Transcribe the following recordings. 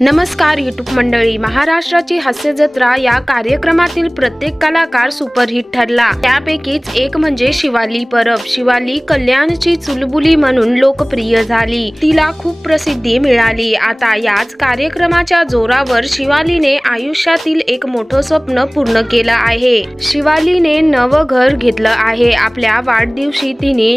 नमस्कार यूट्यूब मंडळी. महाराष्ट्राची हास्य जत्रा या कार्यक्रमातील प्रत्येक कलाकार सुपरहिट ठरला. त्यापैकीच एक म्हणजे शिवाली परब. शिवाली कल्याणची चुलबुली म्हणून लोकप्रिय झाली. तिला खूप प्रसिद्धी मिळाली. आता याच कार्यक्रमाच्या जोरावर शिवालीने आयुष्यातील एक मोठं स्वप्न पूर्ण केलं आहे. शिवालीने नवं घर घेतलं आहे. आपल्या वाढदिवशी तिने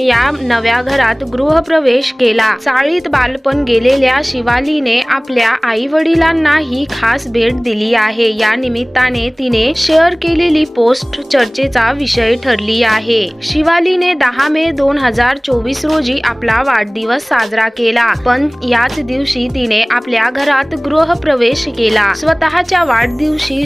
या नव्या घरात गृहप्रवेश केला. चाळीत बालपण गेलेल्या शिवालीने आपल्या आई आईवडिलांनाही खास भेट दिली आहे. या निमित्ताने तिने शेअर केलेली पोस्ट चर्चेचा विषय ठरली आहे. शिवालीने दहा मे दोन हजार चोवीस रोजी आपला वाढदिवस साजरा केला. पण याच दिवशी तिने आपल्या घरात गृहप्रवेश केला. स्वतःच्या वाढदिवशी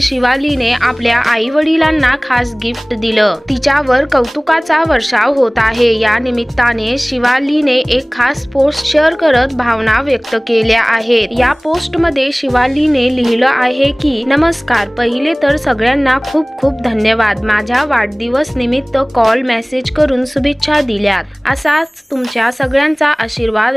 शिवालीने आपल्या आई वडिलांना खास गिफ्ट दिलं. तिच्यावर कौतुकाचा वर्षाव होत आहे. या निमित्ताने शिवालीने एक खास पोस्ट शेअर करत भावना व्यक्त केल्या आहेत. या पोस्टमध्ये शिवालीने लिहिलं आहे की नमस्कार. पहिले तर सगळ्यांना खूप खूप धन्यवाद. माझ्या वाढदिवस निमित्त कॉल मेसेज करून शुभेच्छा दिल्यात. असाच तुमच्या सगळ्यांचा आशीर्वाद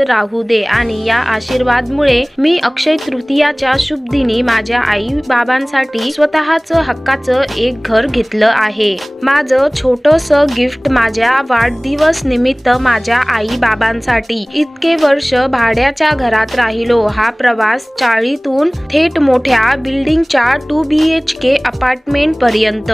राहू दे आणि या आशीर्वादमुळे मी अक्षय तृतीयाच्या शुभ दिनी माझ्या आई बाबांसाठी स्वतःच हक्काचं एक घर घेतलं आहे. माझं छोटस गिफ्ट माझ्या वाढदिवस निमित्त माझ्या आई बाबांसाठी इतके वर्ष भाड्याच्या घरात राहिलो. हा प्रवास चाळीतून थेट मोठ्या बिल्डिंगच्या two B H K apartment पर्यंत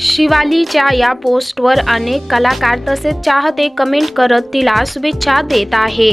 शिवालीच्या या पोस्टवर अनेक कलाकार तसेच चाहते कमेंट करत तिला शुभेच्छा देत आहे.